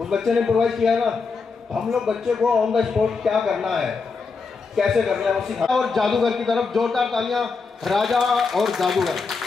उस बच्चे ने प्रोवाइड किया ना, हम लोग बच्चे को ऑन द स्पॉट क्या करना है? कैसे करना है? वो और जादूगर की तरफ़ जोरदार तालियाँ, राजा और जादूगर।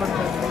ಮಾಡ್ತಾರೆ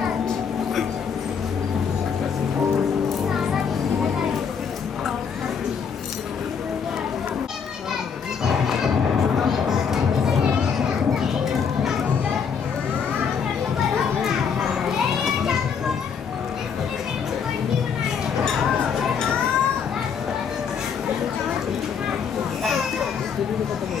る方もい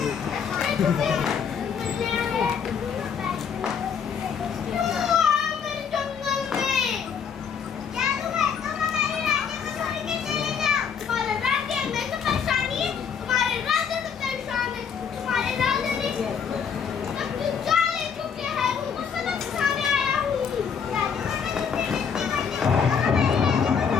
る。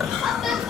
Oh,